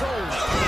goes.